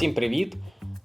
Всім привіт!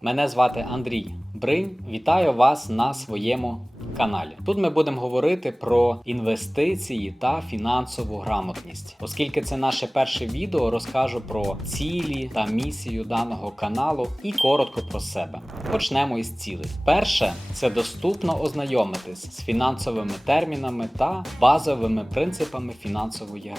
Мене звати Андрій Бринь. Вітаю вас на своєму каналі. Тут ми будемо говорити про інвестиції та фінансову грамотність. Оскільки це наше перше відео, розкажу про цілі та місію даного каналу і коротко про себе. Почнемо із цілей. Перше це доступно ознайомитись з фінансовими термінами та базовими принципами фінансової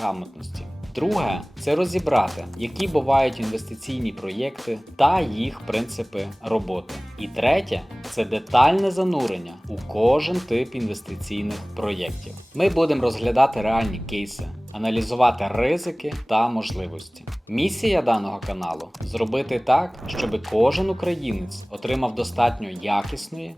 грамотності. Друге це розібрати, які бувають інвестиційні проєкти та їх принципи роботи. І третє це детальне занурення у кожен тип інвестиційних проєктів. Ми будемо розглядати реальні кейси, аналізувати ризики та можливості. Місія даного каналу зробити так, щоб кожен українець отримав достатньо якісної,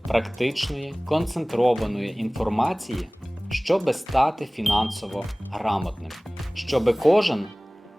практичної, концентрованої інформації щоби стати фінансово грамотним, щоби кожен,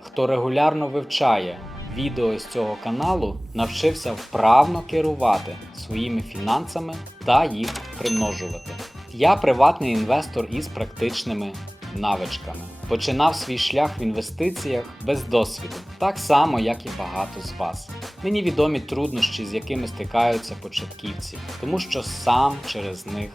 хто регулярно вивчає відео з цього каналу, навчився вправно керувати своїми фінансами та їх примножувати. Я приватний інвестор із практичними навичками. Починав свій шлях в інвестиціях без досвіду, так само, як і багато з вас. Мені відомі труднощі, з якими стикаються початківці, тому що сам через них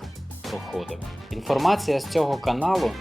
проходив. Інформація з цього каналу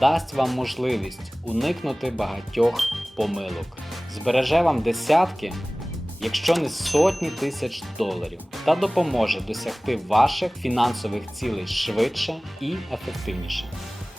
дасть вам можливість уникнути багатьох помилок, збереже вам десятки, якщо не сотні тисяч доларів, та допоможе досягти ваших фінансових цілей швидше і ефективніше.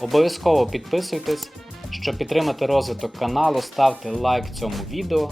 Обов'язково підписуйтесь, щоб підтримати розвиток каналу, ставте лайк цьому відео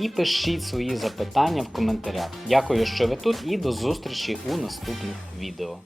і пишіть свої запитання в коментарях. Дякую, що ви тут, і до зустрічі у наступних відео.